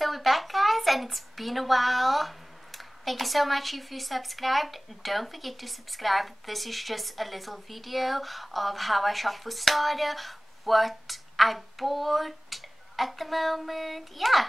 So we're back guys and it's been a while. Thank you so much if you subscribed. Don't forget to subscribe. This is just a little video of how I shop for Saarah, what I bought at the moment. Yeah,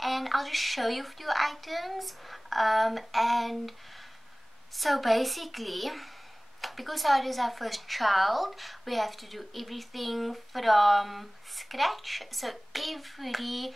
and I'll just show you a few items. Um, and so basically, because Saarah is our first child, we have to do everything from scratch. So every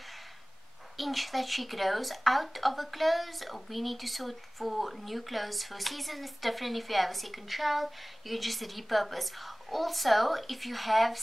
inch that she grows out of her clothes. We need to sort for new clothes for season. It's different if you have a second child. You can just repurpose. Also if you have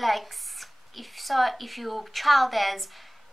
like if so if your child has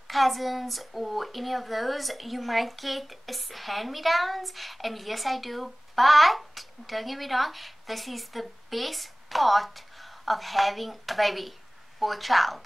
cousins or any of those you might get hand-me-downs. And yes I do. But don't get me wrong this is the best part of having a baby or a child.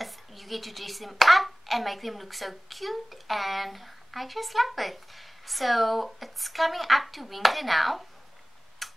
You get to dress them up and make them look so cute and I just love it. So it's coming up to winter now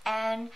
and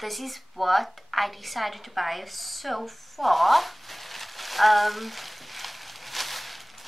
this is what I decided to buy so far. Um,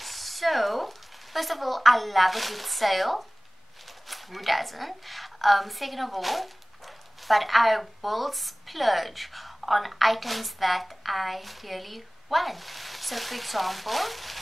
so first of all I love a good sale. Who doesn't? Um, second of all, but I will splurge on items that I really want. So for example,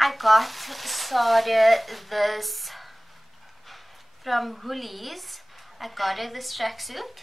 I got sorted this from Woolies. I got it this tracksuit.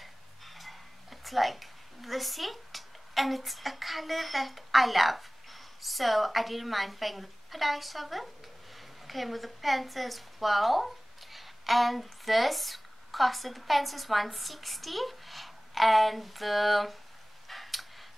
It's like the set and it's a color that I love. So I didn't mind paying the price of it. Came with the pants as well. And this costed the pants is 160 and the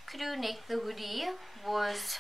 crew neck the hoodie was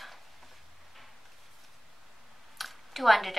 200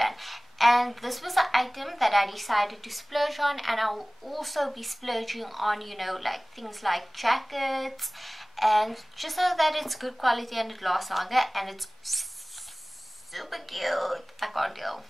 and this was an item that I decided to splurge on and I'll also be splurging on you know like things like jackets and just so that it's good quality and it lasts longer and it's super cute. I can't deal.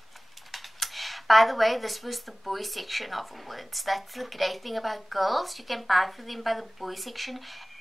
By the way this was the boy section of Woolworths that's the great thing about girls. You can buy for them by the boy section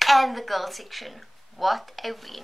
and the girl section. What a win.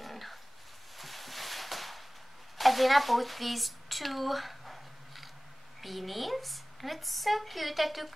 And then I bought these two beanies. And it's so cute. I took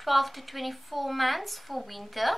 12 to 24 months for winter.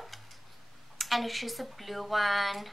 And it's just a blue one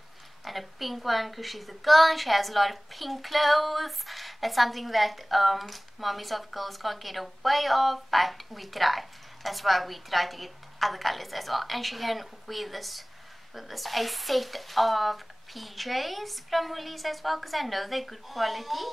and a pink one because she's a girl and she has a lot of pink clothes. That's something that um, mommies of girls can't get away of but we try. That's why we try to get other colors as well. And she can wear this with this a set of PJs from Woolies as well because I know they're good quality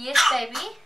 Yes, baby.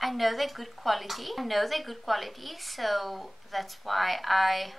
I know they're good quality. I know they're good quality, so that's why I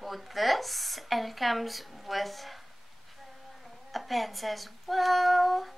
bought this. And it comes with a pants as well.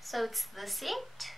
So it's the set.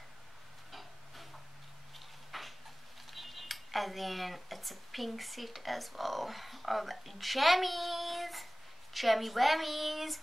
And then it's a pink set as well of jammies, jammy whammies.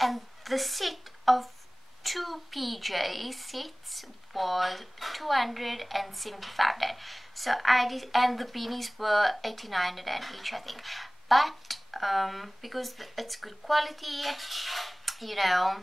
And the set of two PJ sets was 275 then. So I did, and the beanies were 89 then each I think. But um, because it's good quality, you know,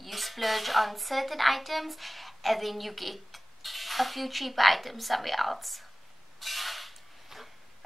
you splurge on certain items and then you get a few cheap items somewhere else.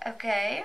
Okay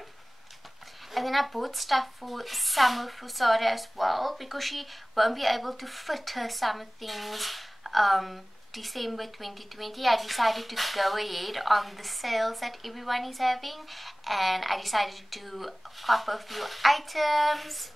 and then I bought stuff for summer for Saarah as well because she won't be able to fit her summer things um, December 2020 I decided to go ahead on the sales that everyone is having and I decided to cop a few items.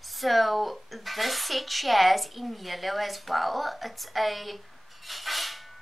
So this set she has in yellow as well. It's a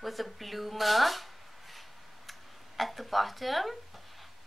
with a bloomer at the bottom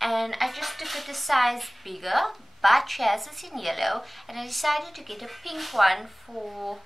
and I just took it a size bigger but she has this in yellow and I decided to get a pink one for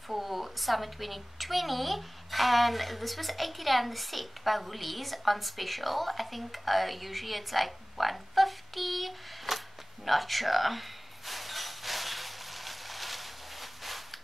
for summer 2020 and this was 80 rand the set by Woolies on special. I think uh, usually it's like 150 not sure.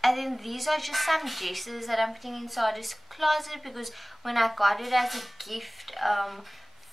And then these are just some dresses that I'm putting inside this closet because when I got it as a gift um,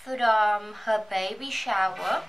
from her baby shower.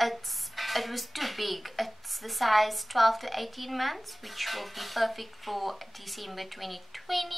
It's it was too big. It's the size 12 to 18 months which will be perfect for December 2020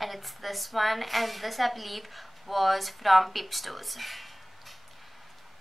and it's this one and this I believe was from Pep Stores.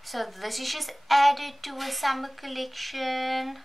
So this is just added to a summer collection.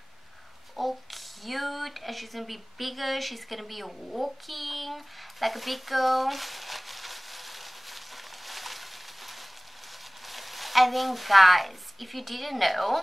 All cute and she's gonna be bigger. She's gonna be walking like a big girl and then guys if you didn't know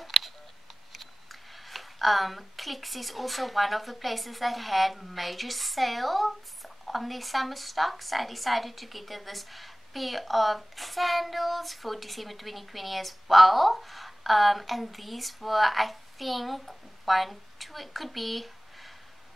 um, Clicks is also one of the places that had major sales on their summer stocks. I decided to get this pair of sandals for December 2020 as well. Um, and these were, I think, one, two, it could be,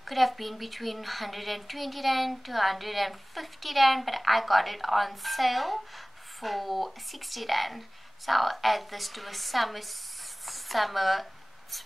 could have been between 120 rand to 150 rand, but I got it on sale for 60 rand. So I'll add this to a summer, summer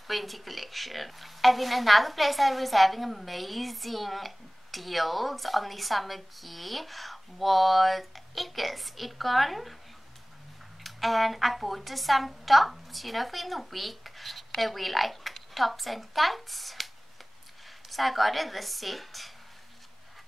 20 collection. And then another place that was having amazing deals on the summer gear was Edgar's. Edgon. And I bought some tops, you know, for in the week they wear like tops and tights. So I got it this set.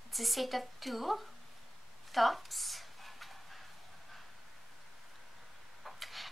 It's a set of two tops.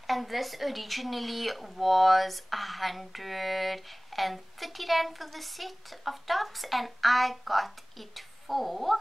And this originally was a hundred and thirty rand for the set of tops and I got it for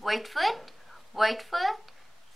wait for it wait for it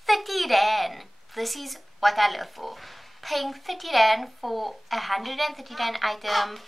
30 rand. This is what I live for. Paying 30 rand for a 130 rand item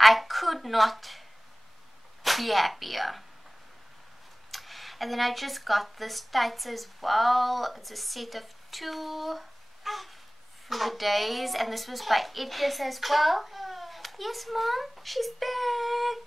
I could not be happier. And then I just got this tights as well. It's a set of two the days and this was by Edgar's as well. Yes mom, she's back.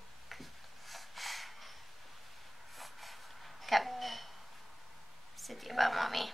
Sit here by mommy.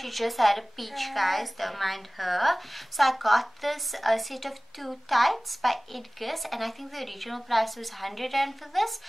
She just had a peach guys, don't mind her. So I got this uh, set of two tights by Edgar's and I think the original price was 100 rand for this.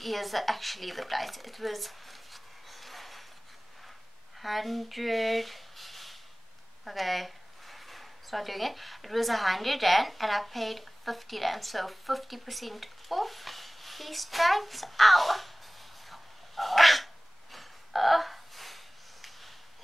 Here's actually the price. It was 100 okay start doing it it was a hundred rand and I paid 50 rand so 50 percent off these tags ow oh. Uh, oh.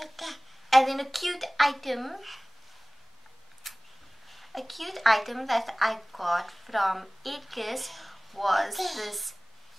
Uh, okay. and then a cute item a cute item that I got from Edgar's was this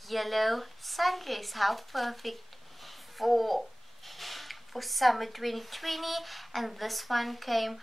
yellow sundress how perfect for for summer 2020 and this one came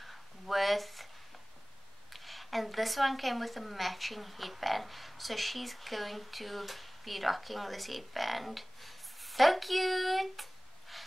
with and this one came with a matching headband so she's going to be rocking this headband so cute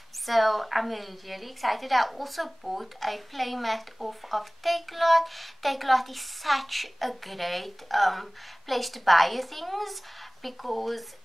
so I'm really excited. I also bought a playmat off of Takealot. Takealot is such a great um, place to buy your things because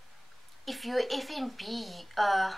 if you're FNB uh,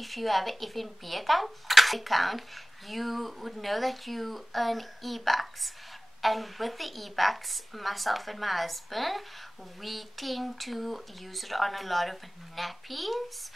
if you have an FNB account, account, you would know that you earn e-bucks. And with the e-bucks, myself and my husband, we tend to use it on a lot of nappies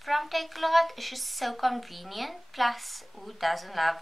from Takealot. It's just so convenient. Plus, who doesn't love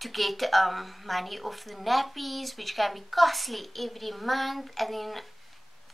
to get um, money off the nappies, which can be costly every month. And then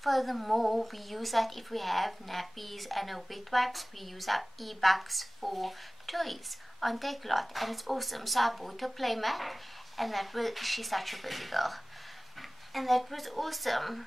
Furthermore, we use that if we have nappies and a wet wipes, we use our e-bucks for toys on Takealot and it's awesome. So I bought a playmat and that was, she's such a busy girl. And that was awesome.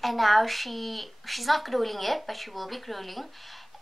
And now she, she's not crawling yet, but she will be crawling.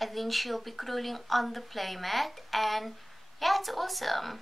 And then she'll be crawling on the playmat and yeah, it's awesome.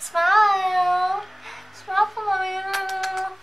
Smile! Smile for mommy!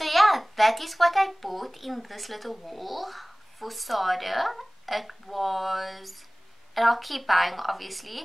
So yeah, that is what I bought in this little wall for Saarah. It was, and I'll keep buying obviously,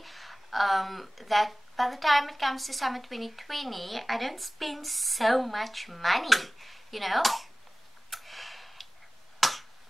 um, that by the time it comes to summer 2020, I don't spend so much money, you know.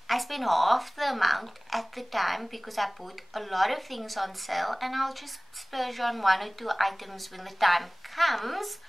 I spend half the amount at the time because I bought a lot of things on sale and I'll just splurge on one or two items when the time comes.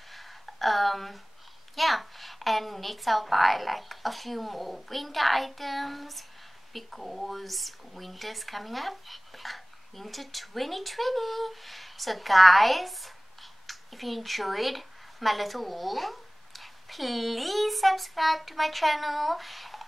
Um, yeah and next I'll buy like a few more winter items because winter's coming up winter 2020 So guys, if you enjoyed my little haul, please subscribe to my channel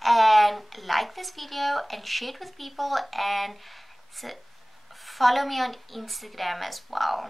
and like this video and share it with people and follow me on Instagram as well.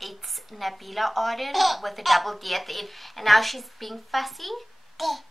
It's Nabeelah Arend with a double D at the end. And now she's being fussy.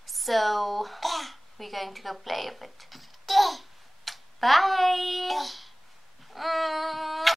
So we're going to go play a bit. Bye. Mm.